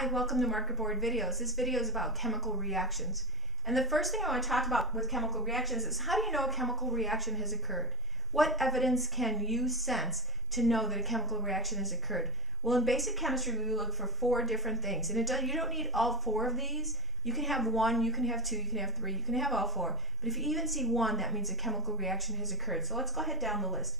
Hi, welcome to Marker Board Videos. This video is about chemical reactions. And the first thing I want to talk about with chemical reactions is how do you know a chemical reaction has occurred? What evidence can you sense to know that a chemical reaction has occurred? Well, in basic chemistry, we look for four different things. And does, you don't need all four of these. You can have one, you can have two, you can have three, you can have all four. But if you even see one, that means a chemical reaction has occurred. So let's go ahead down the list.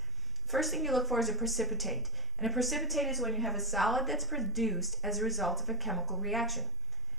First thing you look for is a precipitate. And a precipitate is when you have a solid that's produced as a result of a chemical reaction.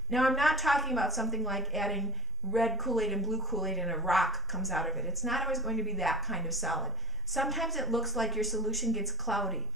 Now, I'm not talking about something like adding red Kool-Aid and blue Kool-Aid and a rock comes out of it. It's not always going to be that kind of solid. Sometimes it looks like your solution gets cloudy.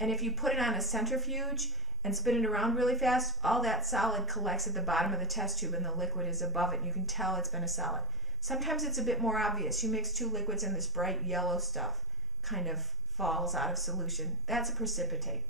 And if you put it on a centrifuge and spin it around really fast, all that solid collects at the bottom of the test tube and the liquid is above it. You can tell it's been a solid. Sometimes it's a bit more obvious. You mix two liquids and this bright yellow stuff kind of falls out of solution. That's a precipitate.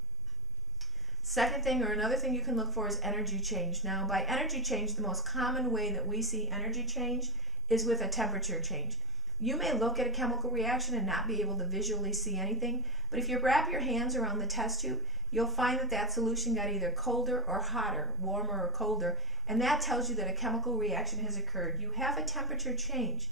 Second thing, or another thing you can look for is energy change. Now, by energy change, the most common way that we see energy change is with a temperature change. You may look at a chemical reaction and not be able to visually see anything, but if you wrap your hands around the test tube, you'll find that that solution got either colder or hotter, warmer or colder, and that tells you that a chemical reaction has occurred. You have a temperature change.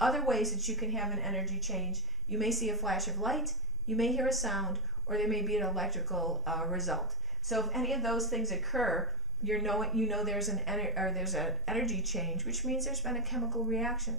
Other ways that you can have an energy change, you may see a flash of light, you may hear a sound, or there may be an electrical uh, result. So if any of those things occur, you know you know there's an ener- or there's an energy change, which means there's been a chemical reaction.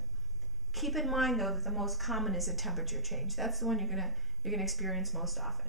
Keep in mind though that the most common is a temperature change. That's the one you're gonna you're gonna experience most often.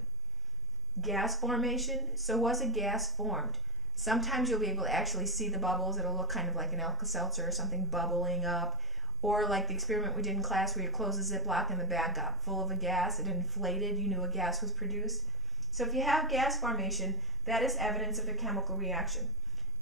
Gas formation. So was a gas formed? Sometimes you'll be able to actually see the bubbles. It'll look kind of like an Alka-Seltzer or something bubbling up. Or like the experiment we did in class where you close a Ziploc and the bag got full of a gas, it inflated, you knew a gas was produced. So if you have gas formation, that is evidence of a chemical reaction.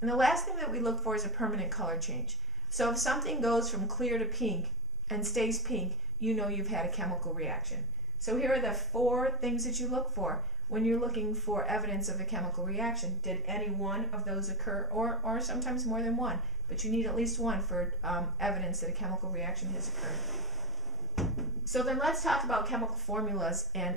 And the last thing that we look for is a permanent color change. So if something goes from clear to pink and stays pink, you know you've had a chemical reaction. So here are the four things that you look for when you're looking for evidence of a chemical reaction. Did any one of those occur, or, or sometimes more than one? But you need at least one for um, evidence that a chemical reaction has occurred. So then let's talk about chemical formulas and,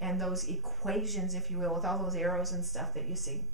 and those equations, if you will, with all those arrows and stuff that you see.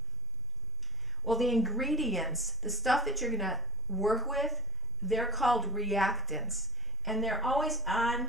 Well, the ingredients, the stuff that you're going to work with, they're called reactants. And they're always on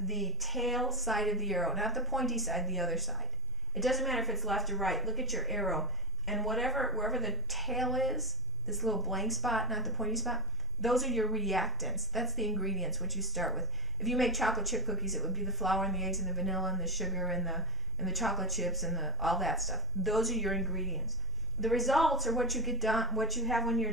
the tail side of the arrow, not the pointy side, the other side. It doesn't matter if it's left or right. Look at your arrow. And whatever, wherever the tail is, this little blank spot, not the pointy spot, those are your reactants. That's the ingredients, which you start with. If you make chocolate chip cookies, it would be the flour and the eggs and the vanilla and the sugar and the and the chocolate chips and the all that stuff. Those are your ingredients. The results are what you get done, what you have when you're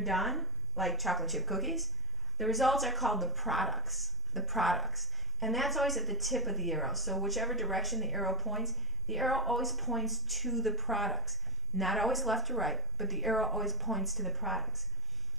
done, like chocolate chip cookies. The results are called the products. The products. And that's always at the tip of the arrow. So whichever direction the arrow points, the arrow always points to the products. Not always left to right, but the arrow always points to the products.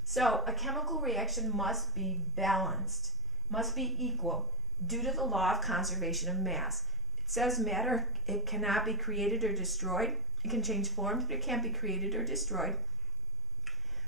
So a chemical reaction must be balanced, must be equal, due to the law of conservation of mass. It says matter, it cannot be created or destroyed. It can change forms, but it can't be created or destroyed.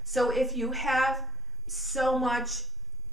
So if you have so much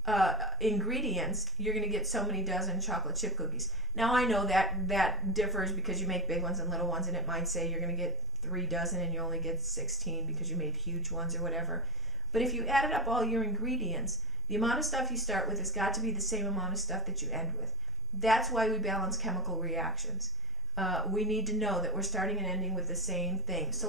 uh, ingredients, you're going to get so many dozen chocolate chip cookies. Now I know that that differs because you make big ones and little ones, and it might say you're going to get three dozen and you only get 16 because you made huge ones or whatever. But if you added up all your ingredients, the amount of stuff you start with has got to be the same amount of stuff that you end with. That's why we balance chemical reactions. Uh, we need to know that we're starting and ending with the same thing. So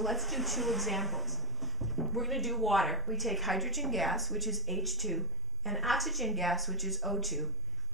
let's do two examples. We're going to do water. We take hydrogen gas, which is H2, and oxygen gas, which is O2,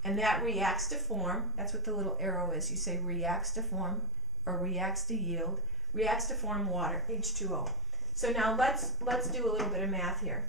and that reacts to form. That's what the little arrow is. You say reacts to form or reacts to yield reacts to form water, H2O. So now let's, let's do a little bit of math here.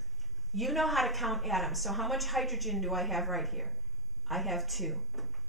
You know how to count atoms. So how much hydrogen do I have right here? I have two.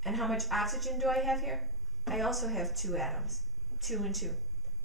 And how much oxygen do I have here? I also have two atoms, two and two.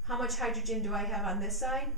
How much hydrogen do I have on this side?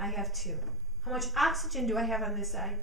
I have two. How much oxygen do I have on this side?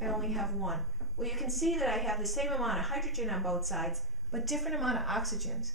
I only have one. Well, you can see that I have the same amount of hydrogen on both sides, but different amount of oxygens.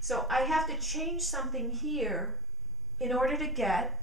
So I have to change something here in order to get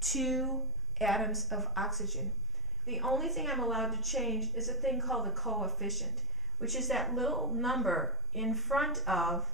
two atoms of oxygen. The only thing I'm allowed to change is a thing called the coefficient, which is that little number in front of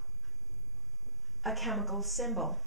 a chemical symbol.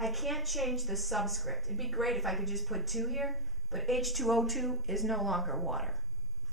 I can't change the subscript. It'd be great if I could just put 2 here, but H2O2 is no longer water.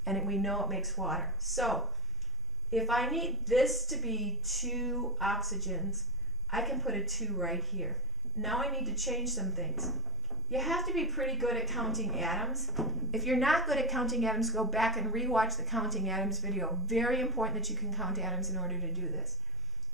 And we know it makes water. So if I need this to be two oxygens, I can put a 2 right here. Now I need to change some things. You have to be pretty good at counting atoms. If you're not good at counting atoms, go back and rewatch the counting atoms video. Very important that you can count atoms in order to do this.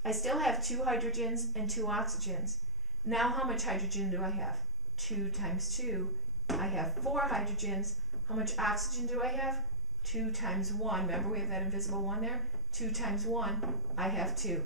I still have two hydrogens and two oxygens. Now how much hydrogen do I have? 2 times 2. I have 4 hydrogens. How much oxygen do I have? 2 times 1. Remember we have that invisible 1 there? 2 times 1, I have 2.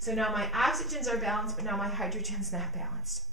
So now my oxygens are balanced, but now my hydrogen's not balanced.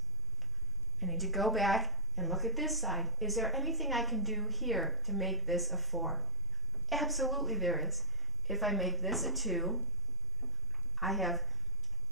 I need to go back and look at this side. Is there anything I can do here to make this a 4? Absolutely there is. If I make this a 2, I have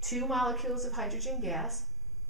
two molecules of hydrogen gas,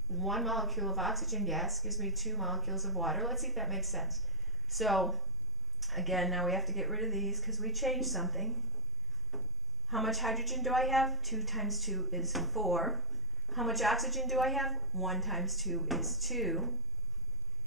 one molecule of oxygen gas gives me two molecules of water. Let's see if that makes sense. So again, now we have to get rid of these because we changed something. How much hydrogen do I have? 2 times 2 is 4. How much oxygen do I have? 1 times 2 is 2.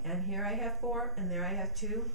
And here I have 4, and there I have 2.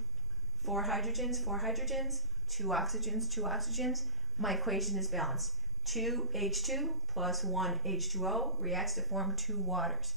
4 hydrogens, 4 hydrogens, 2 oxygens, 2 oxygens. My equation is balanced. 2H2 plus 1H2O reacts to form two waters.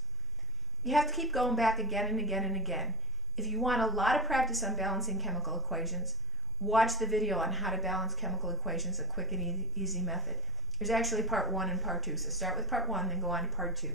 You have to keep going back again and again and again. If you want a lot of practice on balancing chemical equations, watch the video on how to balance chemical equations, a quick and easy method. There's actually part one and part two, so start with part one, then go on to part two.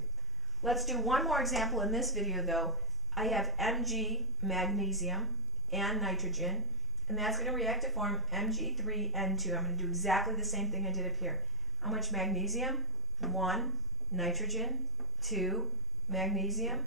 Let's do one more example in this video though. I have Mg, magnesium, and nitrogen, and that's going to react to form Mg3N2. I'm going to do exactly the same thing I did up here. How much magnesium? 1. Nitrogen. 2. Magnesium.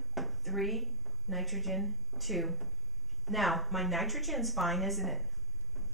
3. Nitrogen. 2. Now, my nitrogen's fine, isn't it?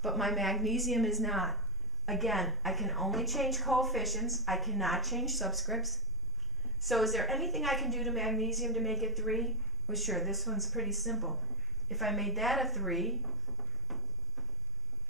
But my magnesium is not. Again, I can only change coefficients. I cannot change subscripts. So is there anything I can do to magnesium to make it 3? Well, sure, this one's pretty simple. If I made that a 3,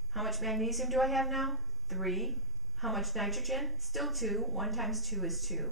how much magnesium do I have now? 3. How much nitrogen? Still 2. 1 times 2 is 2.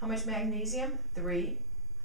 How much magnesium? 3.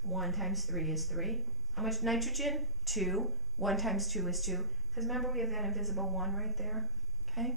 1 times 3 is 3. How much nitrogen? 2. 1 times 2 is 2. Because remember we have that invisible 1 right there. Okay?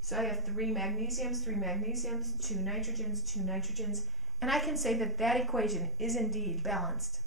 So I have 3 magnesiums, 3 magnesiums, 2 nitrogens, 2 nitrogens. And I can say that that equation is indeed balanced.